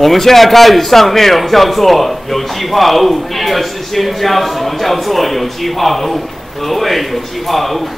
我们现在开始上内容，叫做有机化合物。第一个是先教什么叫做有机化合物，何谓有机化合物？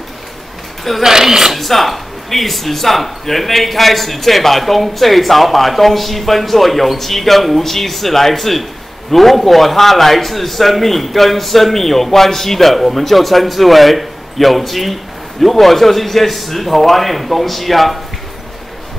这个在历史上，历史上人类一开始最把东最早把东西分作有机跟无机，是来自如果它来自生命跟生命有关系的，我们就称之为有机；如果就是一些石头啊那种东西啊。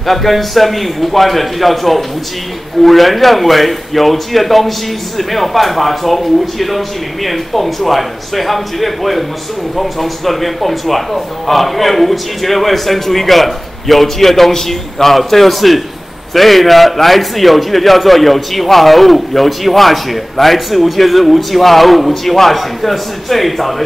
那跟生命无关的就叫做无机。古人认为有机的东西是没有办法从无机的东西里面蹦出来的，所以他们绝对不会有什么孙悟空从石头里面蹦出来啊，因为无机绝对会生出一个有机的东西啊，这就是，所以呢，来自有机的叫做有机化合物、有机化学；来自无机的是无机化合物、无机化学，这是最早的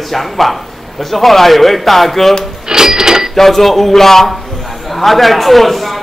想法。可是后来有位大哥叫做乌拉。他在做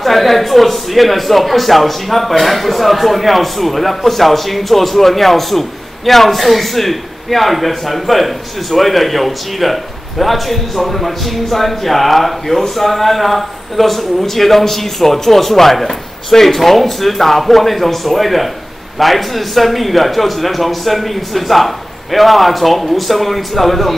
在在做实验的时候，不小心，他本来不是要做尿素，可是不小心做出了尿素。尿素是尿里的成分，是所谓的有机的，可它却是从什么氢酸钾、硫酸铵啊，那都是无机的东西所做出来的。所以从此打破那种所谓的来自生命的，就只能从生命制造，没有办法从无生物东西制造的这种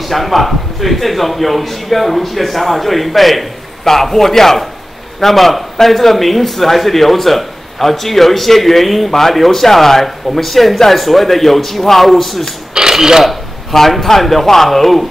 想法。所以这种有机跟无机的想法就已经被打破掉了。那么，但是这个名词还是留着啊，就有一些原因把它留下来。我们现在所谓的有机化合物是指的含碳的化合物，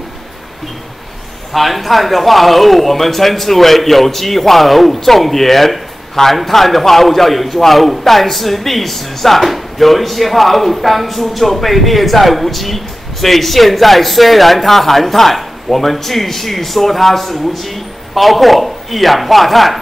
含碳的化合物我们称之为有机化合物。重点，含碳的化合物叫有机化合物。但是历史上有一些化合物当初就被列在无机，所以现在虽然它含碳，我们继续说它是无机，包括一氧化碳。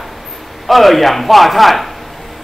二氧化碳、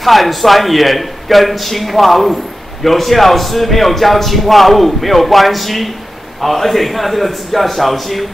碳酸盐跟氢化物，有些老师没有教氢化物，没有关系。好，而且你看到这个字要小心，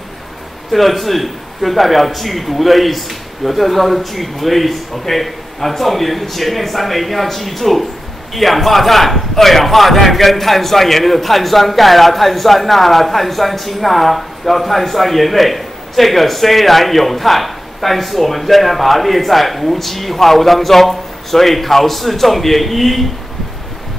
这个字就代表剧毒的意思，有这个字是剧毒的意思。OK，啊，重点是前面三个一定要记住：一氧化碳、二氧化碳跟碳酸盐，就是碳酸钙啦、碳酸钠啦、碳酸氢钠啊，叫碳酸盐类。这个虽然有碳。但是我们仍然把它列在无机化合物当中，所以考试重点一：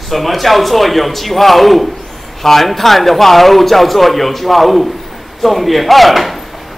什么叫做有机化合物？含碳的化合物叫做有机化合物。重点二：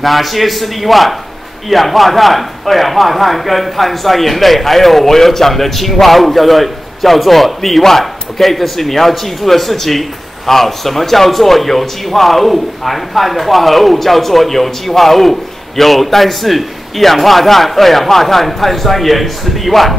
哪些是例外？一氧化碳、二氧化碳跟碳酸盐类，还有我有讲的氢化物叫做叫做例外。OK，这是你要记住的事情。好，什么叫做有机化合物？含碳的化合物叫做有机化合物。有，但是一氧化碳、二氧化碳、碳酸盐是例外。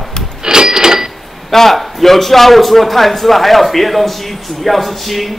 那有机化合物除了碳之外，还有别的东西，主要是氢，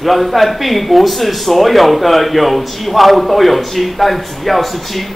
主要是，但并不是所有的有机化合物都有氢，但主要是氢。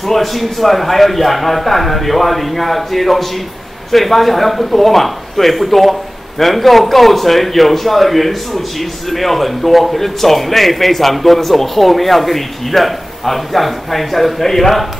除了氢之外呢，还有氧啊、氮啊、硫啊、磷啊这些东西。所以发现好像不多嘛？对，不多。能够构成有效的元素其实没有很多，可是种类非常多。那是我后面要跟你提的。好，就这样子看一下就可以了。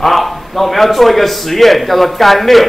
好，那我们要做一个实验，叫做干六。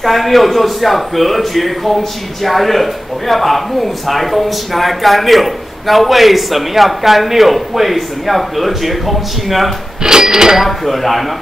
干六就是要隔绝空气加热。我们要把木材东西拿来干六。那为什么要干六？为什么要隔绝空气呢？因为它可燃啊，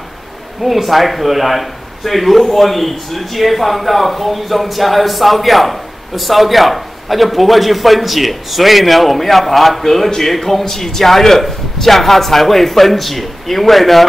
木材可燃。所以如果你直接放到空气中加，它就烧掉，烧掉，它就不会去分解。所以呢，我们要把它隔绝空气加热，这样它才会分解。因为呢，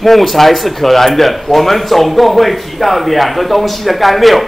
木材是可燃的。我们总共会提到两个东西的干六，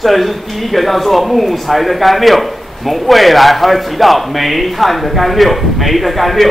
这是第一个叫做木材的干六。我们未来还会提到煤炭的干六，煤的干六。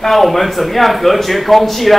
那我们怎么样隔绝空气呢？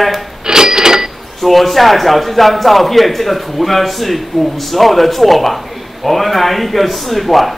左下角这张照片，这个图呢是古时候的做法。我们拿一个试管，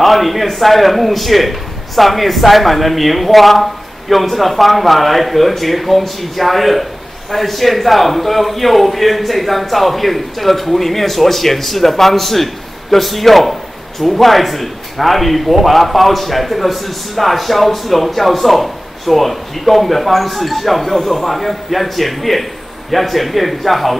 然后里面塞了木屑，上面塞满了棉花，用这个方法来隔绝空气加热。但是现在我们都用右边这张照片这个图里面所显示的方式，就是用竹筷子拿铝箔把它包起来。这个是师大肖志荣教授所提供的方式，希望我们用这种方法，因为比较简便。比较简便，比较好，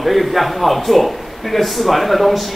也比较很好做。那个试管那个东西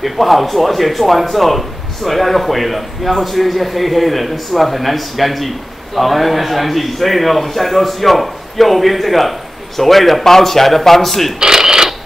也不好做，而且做完之后试管架就毁了，因为它会出现一些黑黑的，那试管很难洗干净，好，很难洗干净。所以呢，我们现在都是用右边这个所谓的包起来的方式，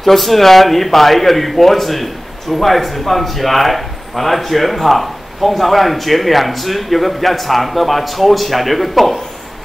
就是呢，你把一个铝箔纸、竹筷子放起来，把它卷好。通常会让你卷两只，有个比较长，都把它抽起来，留一个洞，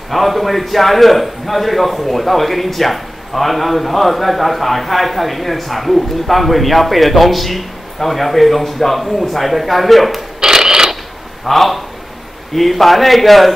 然后都会加热。你看这个火，待会跟你讲好，然后然后再把它打开，看里面的产物，就是当回你要备的东西。待会你要背的东西叫木材的干六。好，你把那个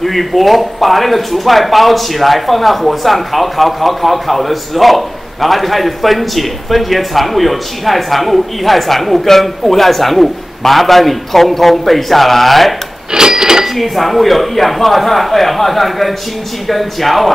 铝箔把那个竹块包起来，放在火上烤烤烤烤烤的时候，然后它就开始分解，分解产物有气态产物、液态产物跟固态产物。麻烦你通通背下来。气体产物有一氧化碳、二氧化碳跟氢气跟甲烷，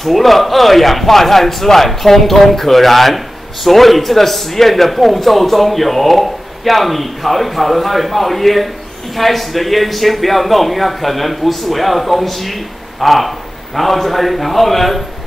除了二氧化碳之外，通通可燃。所以这个实验的步骤中有要你烤一烤的，它会冒烟。一开始的烟先不要弄，因为它可能不是我要的东西啊。然后就开，然后呢，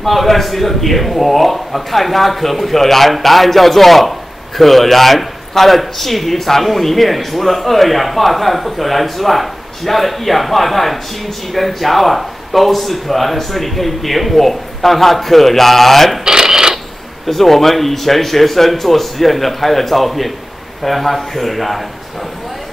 冒一段时间就点火啊，看它可不可燃。答案叫做可燃。它的气体产物里面，除了二氧化碳不可燃之外，其他的一氧化碳、氢气跟甲烷都是可燃的，所以你可以点火让它可燃。这是我们以前学生做实验的拍的照片，看它可燃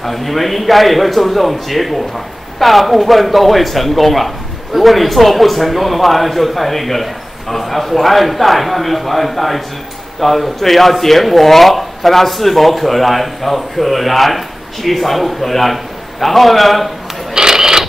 啊！你们应该也会做出这种结果哈，大部分都会成功了。如果你做不成功的话，那就太那个了啊！火还很大，你看没有？火还很大一只。要，所以要点火，看它是否可燃，然后可燃，气体产物可燃，然后呢，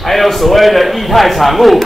还有所谓的液态产物，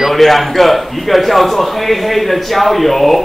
有两个，一个叫做黑黑的焦油，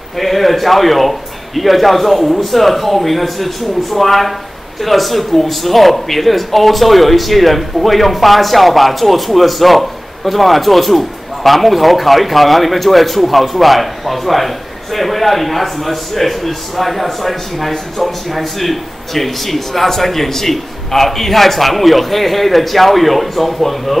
黑黑的焦油，一个叫做无色透明的是醋酸，这个是古时候，别的欧洲有一些人不会用发酵法做醋的时候，用这方法做醋，把木头烤一烤，然后里面就会醋跑出来，跑出来的。所以会让你拿什么试？是试它一下酸性还是中性还是碱性？是它酸碱性啊？液态产物有黑黑的焦油一种混合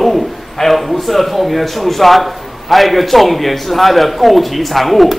物，还有无色透明的醋酸，还有一个重点是它的固体产物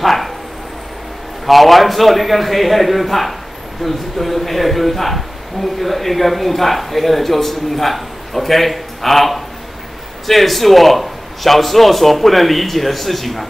碳。烤完之后那根黑黑的就是碳，就是就是黑黑的就是碳，木就是那根木炭，黑黑的就是木炭。OK，好，这也是我小时候所不能理解的事情啊。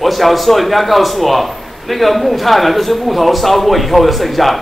我小时候，人家告诉我，那个木炭呢，就是木头烧过以后的剩下的。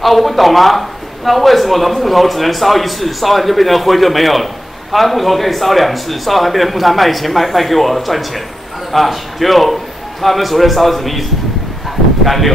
啊，我不懂啊。那为什么的木头只能烧一次，烧完就变成灰就没有了？它木头可以烧两次，烧完变成木炭卖钱卖卖给我赚钱。啊，就他们所谓烧是什么意思？干六，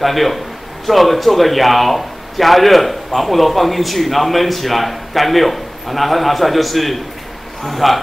干六，做个做个窑，加热，把木头放进去，然后焖起来，干六，啊，拿它拿出来就是木炭。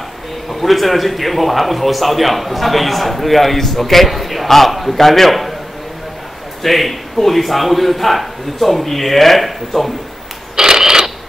不是真的去点火把它木头烧掉，不是这个意思，不是这样意思。OK，好，就干六。所以固体产物就是碳，这是重点，是重点。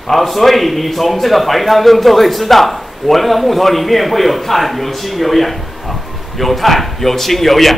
好，所以你从这个反应当中就可以知道，我那个木头里面会有碳、有氢、有氧。啊，有碳、有氢、有氧，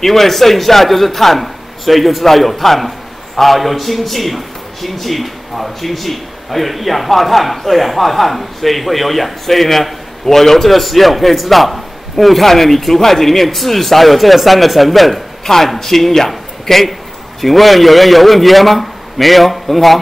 因为剩下就是碳，所以就知道有碳嘛。啊，有氢气嘛，氢气啊，氢气，还有一氧化碳嘛，二氧化碳嘛，所以会有氧。所以呢。我由这个实验，我可以知道木炭呢，你竹筷子里面至少有这三个成分：碳、氢、氧。OK，请问有人有问题了吗？没有，很好。